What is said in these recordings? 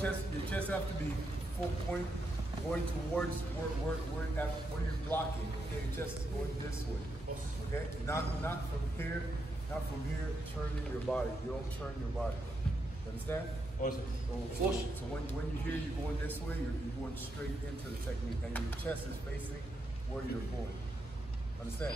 chest, your chest have to be full point, going towards where, where, where, at, where you're blocking. Okay, your chest is going this way. Okay, not not from here, not from here. Turning your body. You don't turn your body. You understand? So, so, so when, when you hear you going this way, you're, you're going straight into the technique, and your chest is facing where you're going. Understand?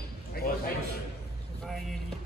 前蹴り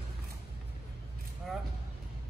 から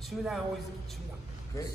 中段追いつき中段 Okay?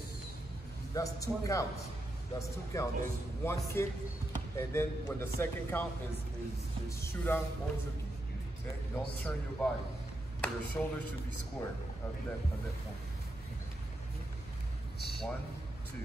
That's two counts. That's two counts. There's one kick, and then when the second count is is, is shoot out oizuki. Okay? Don't turn your body. Your shoulders should be square at that at that point. One, two.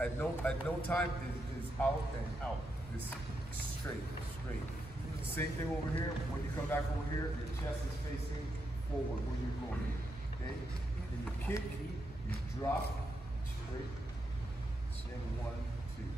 At no at no time is, is out and out. It's straight, straight. Same thing over here. When you come back over here, your chest is facing forward when you're going. Okay? And you kick, drop, straight. And one, two.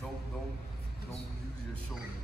Don't don't don't use your shoulder.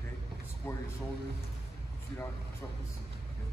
Okay? Square your shoulders. Shoot out trumpets. Okay?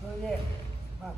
それでまあ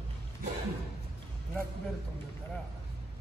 ブラックベルトになったら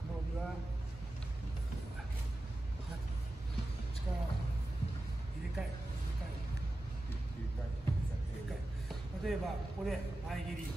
黒帯は 例えばここで前蹴りこ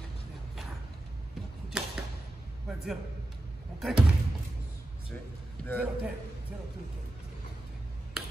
っちこれゼロもう一回 See? ゼロ The, 点ゼロ点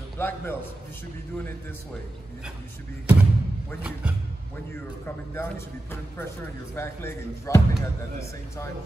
the black belts, you should be doing it this way. You, you should be when you when you're coming down, you should be putting pressure on your back leg and dropping at, at the same time,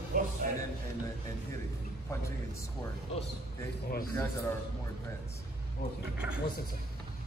and then and, and hitting, punching and scoring. Okay, you guys that are more advanced.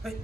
はい